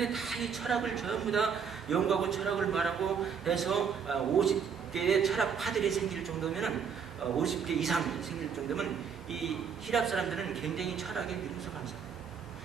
사람들이 다이 철학을 전부 다 연구하고 철학을 말하고 해서 50개의 철학파들이 생길 정도면은 50개 이상 생길 정도면 이 히랍 사람들은 굉장히 철학에 민감한 사람.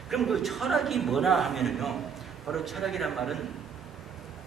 그럼 그 철학이 뭐나 하면은요. 바로 철학이란 말은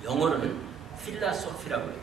영어로는 필라소피라고 해요.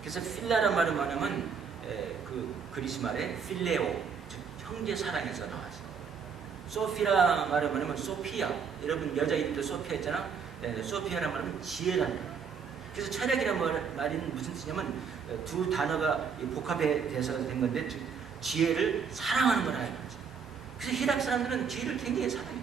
그래서 필라란 말은 뭐냐면 에, 그 그리스 말에 필레오, 즉 형제 사랑에서 나왔어요. 소피라 말은 뭐냐면 소피아. 여러분 여자 이름도 소피아 있잖아. 네, 소피아란 말은 지혜라는 거예요. 그래서 철학이란 말, 말은 무슨 뜻이냐면 어, 두 단어가 이 복합에 돼서 된 건데 즉 지혜를 사랑하는 거라 이거죠. 그래서 히랍 사람들은 지혜를 굉장히 사랑해요.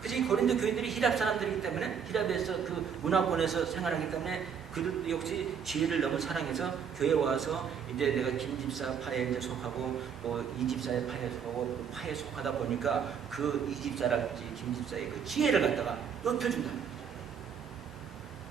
그래서 이 고린도 교인들이 히랍 사람들이기 때문에 히랍에서 그 문화권에서 생활하기 때문에 그들도 역시 지혜를 너무 사랑해서 교회 와서 이제 내가 김 집사 파에 이제 속하고 뭐 이 집사의 파에 속하고 그 파에 속하다 보니까 그 이 집사랄지 김 집사의 그 지혜를 갖다가 높여준다.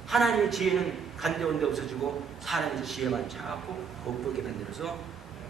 하나님의 지혜는 간데온 데 없어지고 사람의 지혜만 자꾸 못 보게 만들어서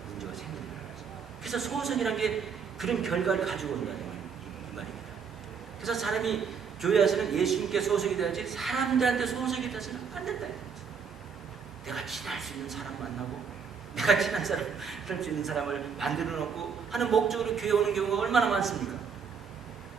문제가 생기는 거죠. 그래서 소선이라는 게 그런 결과를 가지고 온다는 이. 그래서 사람이 교회에서는 예수님께 소속이 돼야지 사람들한테 소속이 돼서는 안 된다. 내가 친할 수 있는 사람 만나고 내가 친한 사람, 그럴 수 있는 사람을 만들어 놓고 하는 목적으로 교회 오는 경우가 얼마나 많습니까?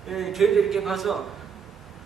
예, 교회들 이렇게 봐서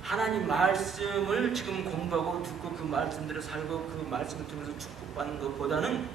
하나님 말씀을 지금 공부하고 듣고 그 말씀대로 살고 그 말씀을 통해서 축복받는 것보다는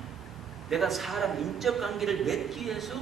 내가 사람 인적 관계를 맺기 위해서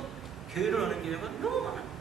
교회를 오는 경우가 너무 많아.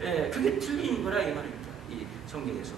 예, 그게 틀린 거라 이 말입니다. 이 성경에서.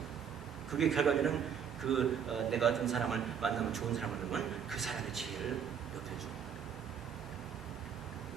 그게 결과적으로는 그 어, 내가 어떤 사람을 만나면 좋은 사람을 만나면 그 사람의 지혜를 높여주고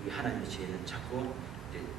이 하나님의 지혜는 자꾸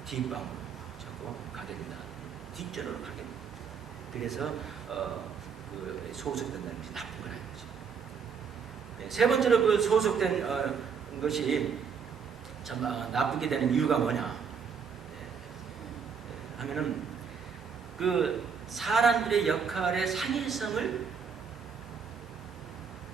뒷방으로 자꾸 가게 된다. 뒷전으로 가게 된다. 그래서 어, 그 소속된다는 것이 나쁜 거라는 거지. 네, 세 번째로 그 소속된 어, 것이 참 어, 나쁘게 되는 이유가 뭐냐 하면은 그 사람들의 역할의 상일성을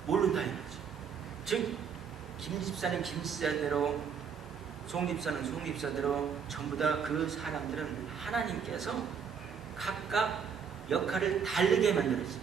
모른다 이거죠. 즉 김 집사는 김 집사대로 송 집사는 송 집사대로 전부 다 그 사람들은 하나님께서 각각 역할을 다르게 만들었어요.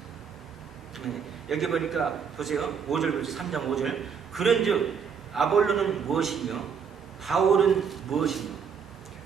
네, 여기 보니까 보세요. 5절 보세요. 3장 5절. 그런즉 아볼로는 무엇이며 바울은 무엇이며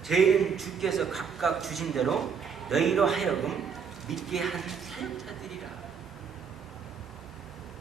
저희는 주께서 각각 주신 대로 너희로 하여금 믿게 한 사역자들이라.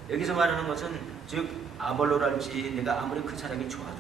여기서 말하는 것은 즉 아볼로랄지 내가 아무리 그 사람이 좋아도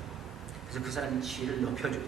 그래서 그 사람의 지혜를 높여주고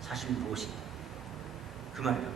사실 무엇이냐 그 말이에요.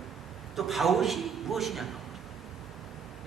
또 바울이 무엇이냐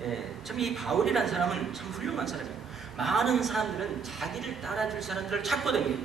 예, 참 이 바울이라는 사람은 참 훌륭한 사람이에요. 많은 사람들은 자기를 따라줄 사람들을 찾거든요.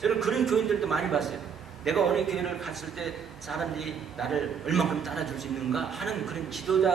저는 그런 교인들도 많이 봤어요. 내가 어느 교회를 갔을 때 사람들이 나를 얼마큼 따라줄 수 있는가 하는 그런 지도자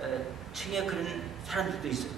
어, 층의 그런 사람들도 있어요.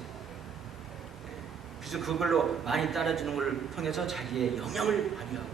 예, 그래서 그걸로 많이 따라주는 걸 통해서 자기의 영향을 발휘하고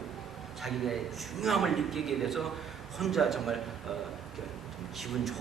자기의 중요함을 느끼게 돼서 혼자 정말 어, 좀 기분 좋은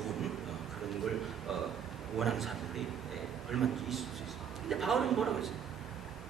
어, 그런 걸 어, 원하는 사람들이 예, 얼마든지 있을 수 있어요. 근데 바울은 뭐라고 했어요?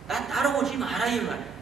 나 따라오지 마라 이 말이야.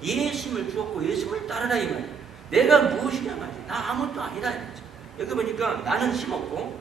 예수님을 주었고 예수님을 따르라 이 말이야. 내가 무엇이냐 말이야. 나 아무것도 아니다 이 말이야. 여기 보니까 나는 심었고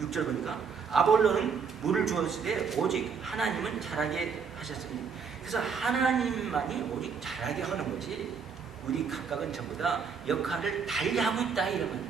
6절 보니까 아볼로는 물을 주었을 때 오직 하나님은 자라게 하셨습니다. 그래서 하나님만이 오직 자라게 하는 거지 우리 각각은 전부 다 역할을 달리 하고 있다 이러면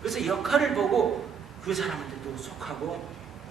그래서 역할을 보고 그 사람한테도 속하고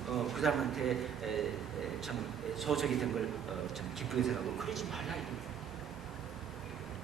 어, 그 사람한테 에, 에, 참 소속이 된 걸참 기쁘게 생각하고 그러지 말라 이겁니다.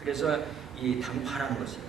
그래서 이 당파라는 것이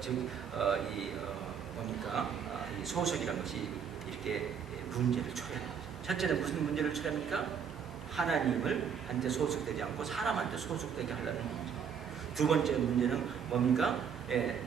즉이 어, 어, 뭡니까 아, 이 소속이라는 것이 이렇게 문제를 초래하는 거죠. 첫째는 무슨 문제를 초래합니까? 하나님을 한테 소속되지 않고 사람한테 소속되게 하려는 문제. 두 번째 문제는 뭡니까? 예,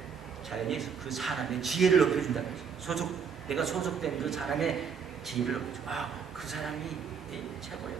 자연히 그 사람의 지혜를 높여준다는 거죠. 소속 내가 소속된 그 사람의 지혜를 높여줘. 아, 그 사람이 예, 최고야.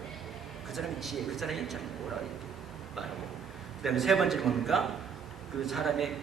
그 사람의 지혜, 그 사람이 참 뭐라 말하고. 그 다음에 세 번째는 뭡니까? 그 사람의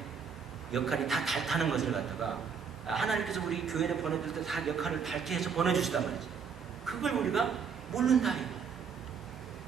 역할이 다 닳다는 것을 갖다가 아, 하나님께서 우리 교회를 보내줄 때 다 역할을 닳게 해서 보내주시단 말이지. 그걸 우리가 모른다.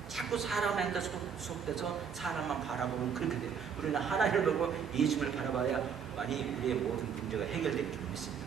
자꾸 사람한테 속, 속돼서 사람만 바라보면 그렇게 돼요. 우리는 하나님을 보고 예수님을 바라봐야 많이 우리의 모든 문제가 해결될 줄 믿습니다.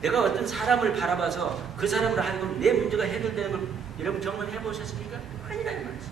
내가 어떤 사람을 바라봐서 그 사람을 하여금 내 문제가 해결되는 걸 여러분 정말 해보셨습니까? 아니라는 말이죠.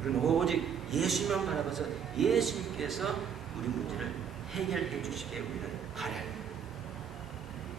우리는 오직 예수만 바라봐서 예수님께서 우리 문제를 해결해 주시게 우리는 합니다.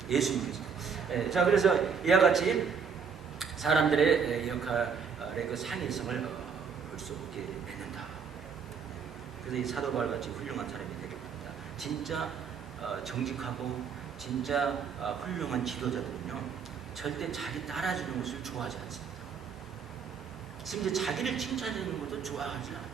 예수님께서. 예, 자 그래서 이와 같이 사람들의 예, 역할의 그 상일성을 어, 볼수 없게 맺는다. 그래서 이 사도 바울 같이 훌륭한 사람이 되길 바랍니다. 진짜 어, 정직하고 진짜 어, 훌륭한 지도자들은요 절대 자기 따라주는 것을 좋아하지 않습니다. 심지어 자기를 칭찬해주는 것도 좋아하지 않아요.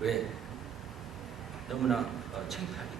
왜? 너무나 어, 창피하기.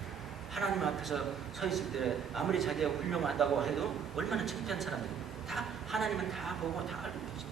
하나님 앞에서 서 있을 때 아무리 자기가 훌륭하다고 해도 얼마나 창피한 사람들입니다. 다 하나님은 다 보고 다 알고 계죠.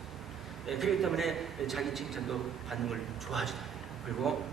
예, 그렇기 때문에 자기 칭찬도 받는 걸 좋아하지 않아요. 그리고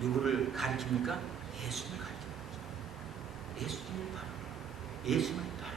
누구를 가리킵니까? 예수님을 가리킵니다. 예수님을 바라. 예수님을 따라.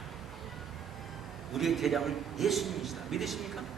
우리의 대량은 예수님이시다. 믿으십니까?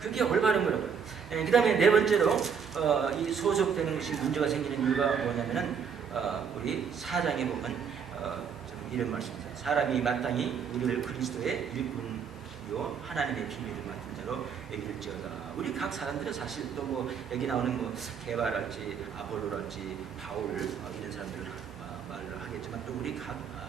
그게 올바른 거라고요. 예, 그 다음에 네 번째로 어, 이 소속되는 것이 문제가 생기는 이유가 뭐냐면은 어, 우리 사장에 보면 어, 좀 이런 말씀입니다. 사람이 마땅히 우리를 그리스도의 일꾼이요 하나님의 비밀을 맡은 자로 여길지어다. 우리 각 사람들은 사실 또 뭐 여기 나오는 뭐 개발할지 아볼로랄지 바울 어, 이런 사람들 어, 말을 하겠지만 또 우리 각 아,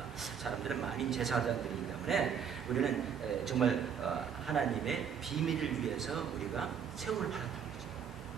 사람들은 만인 제사장들이기 때문에 우리는 에, 정말 어, 하나님의 비밀을 위해서 우리가 세움을 받았다는 거죠.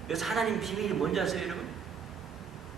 그래서 하나님 비밀이 뭔지 아세요, 여러분?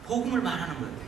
복음을 말하는 거예요.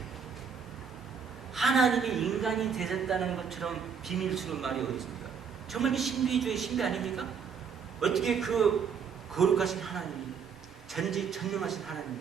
하나님이 인간이 되셨다는 것처럼 비밀스러운 말이 어디 있습니까? 정말 그 신비주의 신비 아닙니까? 어떻게 그 거룩하신 하나님이 전지 전능하신 하나님이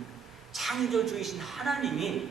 창조주이신 하나님이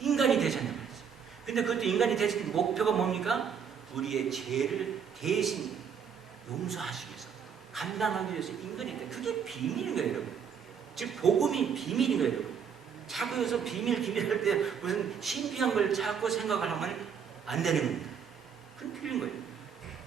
인간이 되셨냐 말이죠. 근데 그것도 인간이 되신 목표가 뭡니까? 우리의 죄를 대신 용서하시기 위해서 감당하기 위해서 인간이 돼. 그게 비밀인 거예요, 여러분. 즉 복음이 비밀인 거예요, 여러분. 자꾸 여기서 비밀 비밀 할 때 무슨 신비한 걸 자꾸 생각을 하면 안 되는 겁니다. 그건 틀린 거예요.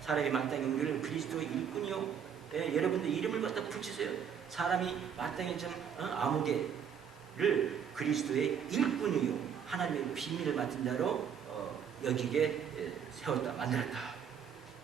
사람이 마땅히 우리를 그리스도의 일꾼이요. 예, 여러분들 이름을 갖다 붙이세요. 사람이 마땅히 좀 어, 아무개를 그리스도의 일꾼이요. 하나님의 비밀을 맡은 자로 어, 여기게 예, 세웠다, 만들었다.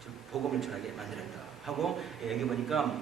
즉 복음을 전하게 만들었다 하고 예, 여기 보니까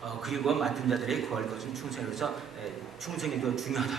어, 그리고 맡은 자들의 구할 것은 충성이라서 에, 충성이 더 중요하다.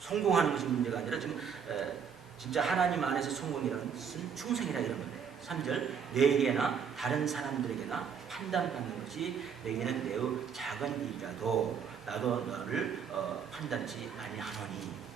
성공하는 것이 문제가 아니라 좀 에, 진짜 하나님 안에서 성공이라는 것은 충성이라 이런 건데 3절 내게나 다른 사람들에게나 판단받는 것이 내게는 매우 작은 일이라도 나도 너를 어, 판단치 아니하노니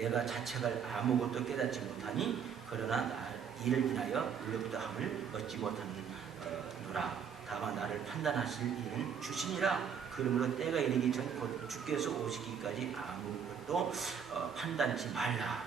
내가 자책할 아무것도 깨닫지 못하니 그러나 나 이를 인하여 의롭다함을 얻지 못하노라 다만 나를 판단하실 이는 주시니라. 그러므로 때가 이르기 전 곧 주께서 오시기까지 아무것도 어, 판단치 말라.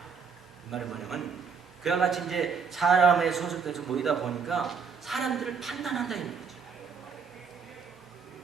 이 말은 뭐냐면 그와 같이 이제 사람의 소속돼서 모이다 보니까 사람들을 판단한다 이런 거죠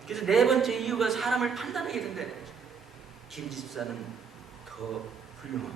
그래서 네 번째 이유가 사람을 판단하게 거죠 김 집사는 더 훌륭하고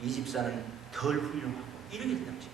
이 집사는 덜 훌륭하고 이렇게 된다는 거죠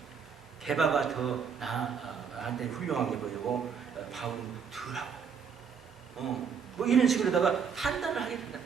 개바가 더 나, 어, 나한테 훌륭하게 보이고 어, 바울은 덜하고 어, 뭐 이런 식으로다가 판단을 하게 된다.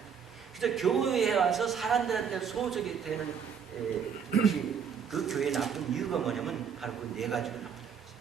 그래서 교회에 와서 사람들한테 소속이 되는 에, 그, 그 교회에 나쁜 이유가 뭐냐면 바로 그 네 가지로 나쁜 거죠.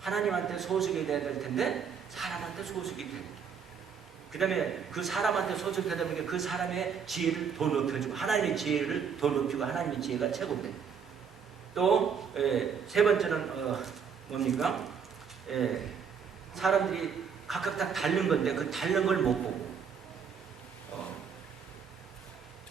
하나님한테 소속이 돼야 될 텐데 사람한테 소속이 되는 그 다음에 그 사람한테 소속되다 보니까 그 사람의 지혜를 더 높여주고 하나님의 지혜를 더 높이고 하나님의 지혜가 최고인데 또세 번째는 어, 뭡니까? 에, 사람들이 각각 다 다른 건데 그 다른 걸 못 보고 어,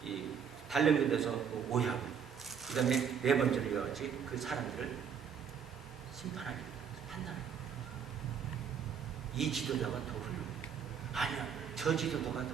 이 다른 것에서 오해하고 그 다음에 네 번째로 이와 같이 그 사람들을 심판하기 판단하기 이 지도자가 더 아니야 저 지도자가 더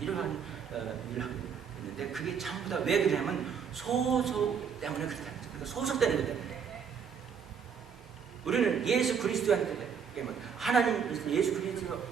이러한 어, 일을 하고 있는데 그게 전부 다 왜 그러냐면 소속 때문에 그렇다는 거죠. 그러니까 소속되는 것 때문에 우리는 예수 그리스도한테 하나님 예수 그리스도한테만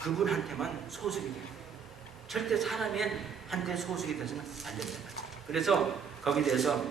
그분한테만 소속이 돼요. 절대 사람의 한테 소속이 돼서는 안 된다. 그래서 거기에 대해서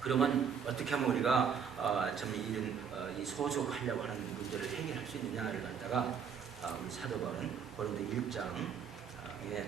그러면 어떻게 하면 우리가 어, 좀 이런 어, 이 소속하려고 하는 문제를 해결할 수 있느냐를 갖다가 어, 사도 바울은 고린도 1장에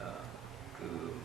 어, 그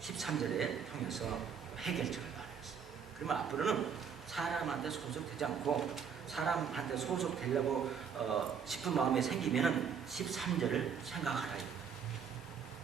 13절에 통해서 해결책을 말했어. 그러면 앞으로는 사람한테 소속되지 않고 사람한테 소속되려고 어, 싶은 마음이 생기면은 13절을 생각하라.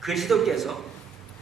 그리스도께서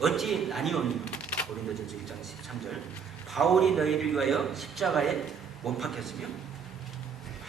어찌 나뉘었니? 고린도전서 1장 13절. 바울이 너희를 위하여 십자가에 못 박혔으며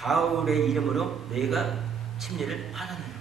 바울의 이름으로 너희가 침례를 받았느냐.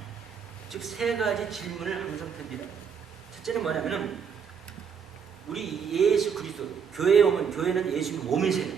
즉 세 가지 질문을 항상 듭니다. 첫째는 뭐냐면은 우리 예수 그리스도 교회에 오면 교회는 예수의 몸이세요.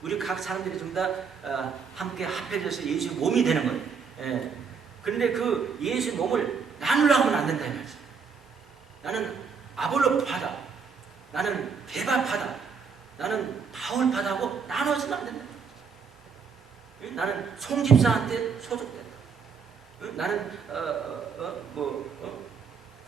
우리 각 사람들이 좀다 어, 함께 합해져서 예수의 몸이 되는 거예요. 예. 그런데 그 예수의 몸을 나누려 하면 안 된다 이 말이죠. 나는 아볼로파다. 나는 개바파다. 나는 바울파다고 나눠서는 안 된다. 예? 나는 송 집사한테 소속된다. 예? 나는 어, 어, 어, 뭐 어?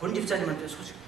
권 집사님한테 소속된다.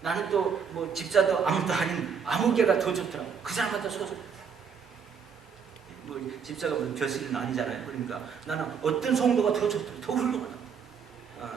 나는 또 뭐 집사도 아무도 아닌 아무개가 더 좋더라고. 그 사람한테 소속. 뭐 집사가 무슨 벼슬은 아니잖아요. 그러니까 나는 어떤 성도가 더 좋더라, 더 훌륭하다. 어,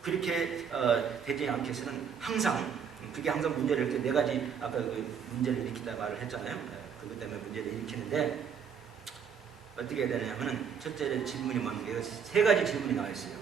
그렇게 어, 되지 않게 해서는 항상 그게 항상 문제를 이렇게 네 가지 아까 그 문제를 일으킨다 말을 했잖아요. 네, 그것 때문에 문제를 일으키는데 어떻게 해야 되냐면은 첫째 질문이 뭔데 세 가지 질문이 나와 있어요.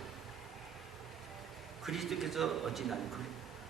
그리스도께서 어찌 나는 그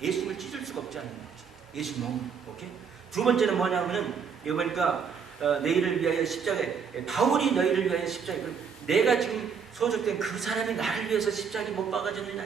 예수님을 찢을 수가 없지 거지. 예수 너무 오케이. 두 번째는 뭐냐면은 여기 보니까 어, 너희를 위하여 십자가에 예, 바울이 너희를 위하여 십자가에 그 내가 지금 소속된 그 사람이 나를 위해서 십자가에 못 박아졌느냐.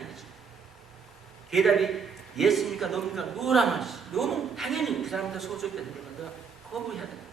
대답이 예수입니까 너입니까 누구라 말이지. 너는 당연히 그 사람한테 소속된 데마다 거부해야 된다.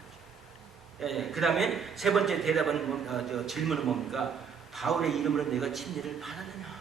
예, 그 다음에 세 번째 대답은 뭐, 어, 저 질문은 뭡니까? 바울의 이름으로 내가 침례를 받았느냐?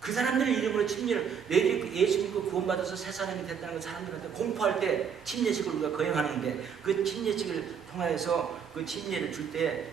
그 사람들의 이름으로 침례를 그 예수 믿고 구원받아서 새 사람이 됐다는 걸 사람들한테 공포할 때 침례식을 우리가 거행하는데 그 침례식을 통하여서 그 침례를 줄 때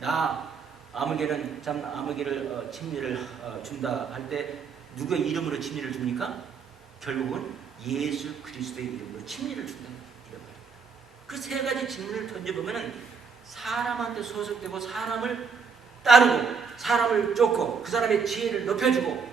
나 아무개는 참 아무개를 어, 침례를 어, 준다 할 때 누구의 이름으로 침례를 줍니까? 결국은 예수 그리스도의 이름으로 침례를 말입니다. 그 세 가지 질문을 던져보면은 사람한테 소속되고 사람을 따르고 사람을 쫓고 그 사람의 지혜를 높여주고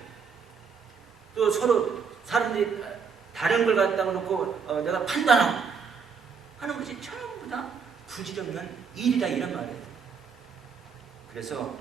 또 서로 사람들이 다른 걸 갖다가 놓고 어, 내가 판단하고 하는 것이 전부 다 부질없는 일이다 이런 말이에요. 그래서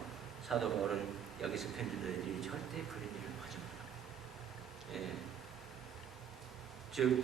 사도 바울은 여기서 편지들이 절대 그런 일을 하지 마라. 예. 즉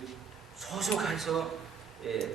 소속해서 예,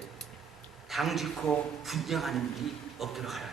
당직고 분쟁하는 일이 없도록 하라.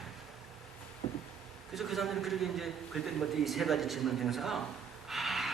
그래서 그 사람들은 그렇게 이제 그때 뭐이세 가지 질문 중에서 아,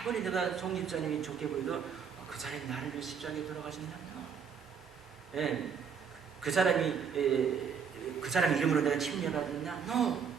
아무리 내가 송 집사님이 좋게 보여도 어, 그 사람이 나를 위해 십자가에 돌아가셨냐며. 예, 그 사람이 예, 그 사람 이름으로 내가 침례받았냐? No.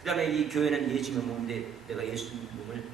그 다음에 이 교회는 예수님의 몸인데 내가 예수님 몸을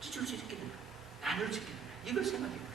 찢을 수 있겠느냐? 나눌 수 있겠느냐? 이걸 생각해 보는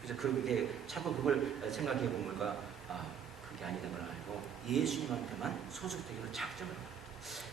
그래서 그렇게 자꾸 그걸 생각해 보니까 아, 그게 아니다는 걸 알고 예수님한테만 소속되기로 작정을 합니다.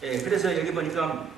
예, 그래서 여기 보니까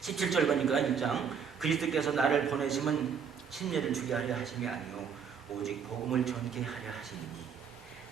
17절 보니까 1장 그리스도께서 나를 보내심은 침례를 주게 하려 하심이 아니요 오직 복음을 전케 하려 하시니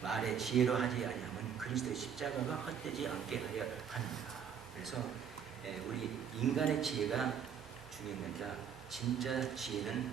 말에 지혜로 하지 아니하면 그리스도의 십자가가 헛되지 않게 하려 하느니라. 그래서 예, 우리 인간의 지혜가 아니라 진짜 지혜는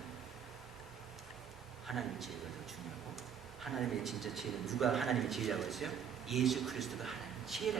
하나님의 지혜가 더 중요하고 하나님의 진짜 지혜는 누가 하나님의 지혜라고 했어요? 예수 그리스도가 하나님의 지혜라.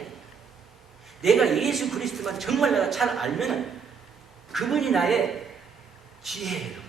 내가 예수 그리스도만 정말 내가 잘 알면은 그분이 나의 지혜예요.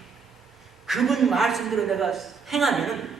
그분 말씀대로 내가 행하면은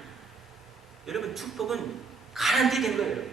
여러분 축복은 가란티 된 거예요.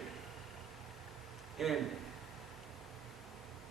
예.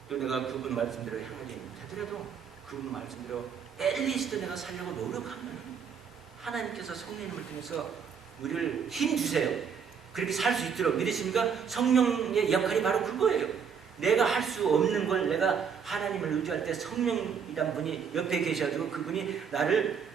또 내가 그분 말씀대로 행하지 못하더라도 그분 말씀대로 앨리스도 내가 살려고 노력하면 하나님께서 성령님을 통해서 우리를 힘 주세요. 그렇게 살 수 있도록 믿으십니까? 성령의 역할이 바로 그거예요. 내가 할 수 없는 걸 내가 하나님을 의지할 때 성령이란 분이 옆에 계셔가지고 그분이 나를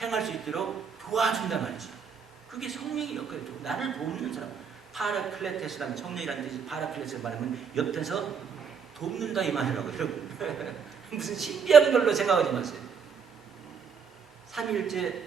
행할 수 있도록 도와준단 말이죠. 그게 성령의 역할이죠. 나를 돕는 사람. 파라클레테스라는 성령이라는 뜻이 파라클레테스 말하면 옆에서 돕는다 이 말이라고 여러분. 무슨 신비한 걸로 생각하지 마세요. 삼일째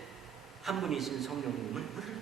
한 분이신 성령님은 우리를 거예요.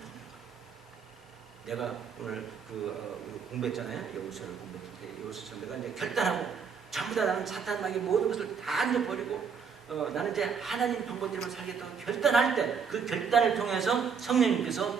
내가 오늘 그 어, 공부했잖아요. 여우서를 공부했을 때 여우서처럼 내가 이제 결단하고 전부 다 나는 사탄 마귀 모든 것을 다 잊어버리고 어, 나는 이제 하나님 방법대로 살겠다 결단할 때 그 결단을 통해서 성령님께서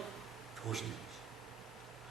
도우신다는 거죠.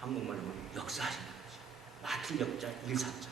한국말로 보면 역사하신다는 거죠. 맡을 역자 일사자.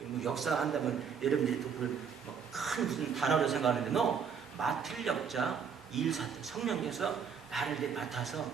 뭐 역사한다면 여러분들이 또 그걸 뭐큰 무슨 단어로 생각하는데 너 맡을 역자 일사자 성령께서 나를 이제 맡아서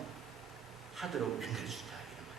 하도록 만들어주시다 이런 말.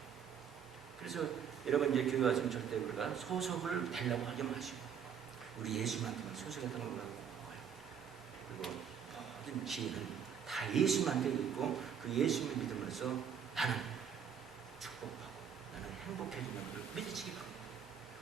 그래서 여러분 이제 교회 와서 절대 우리가 소속을 되려고 하지 마시고 우리 예수님한테만 소속했던 걸 우리가. 그리고 모든 지혜는 다 예수님한테 있고 그 예수님을 믿음으로써 나는 축복하고 나는 행복해지는 걸 믿으시기 바랍니다.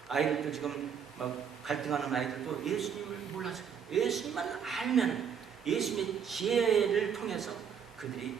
아이들도 지금 막 갈등하는 아이들도 예수님을 몰라서. 예수님만 알면 예수님의 지혜를 통해서 그들이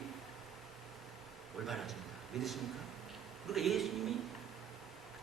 올바라집니다. 믿으십니까? 그러니까 예수님이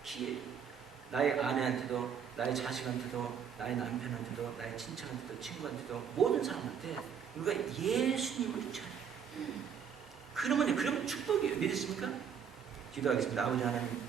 지혜 나의 아내한테도 나의 자식한테도 나의 남편한테도 나의 친척한테도 친구한테도 모든 사람한테 우리가 예수님을 전해. 그러면 그러면 축복이에요. 믿으십니까? 기도하겠습니다. 아버지 하나님,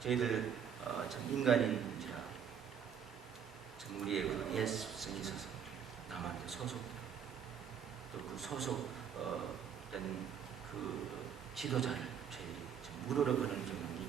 저희들 어, 참 인간인지라 참 우리의 그 예수성이 있어서 남한테 소속 또그 소속된 그 지도자를 저희들이 좀 무료로 거는 경험이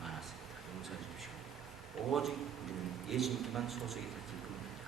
많았습니다. 용서해 주시고 오직 우리는 예수님께만 소속이 됐을 뿐입니다.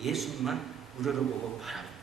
예수님만 우러러 보고 바라봅니다.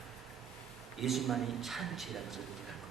예수님만이 참 지혜라는 것을 깨닫고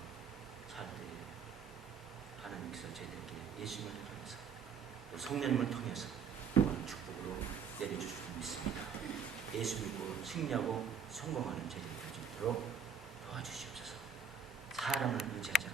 살때 하나님께서 저희들에게 예수님을 통해서 또 성령님을 통해서 축복으로 내려주실 줄 믿습니다. 예수 믿고 승리하고 성공하는 저희들이 되도록 도와주시옵소서. 사람을 의지하지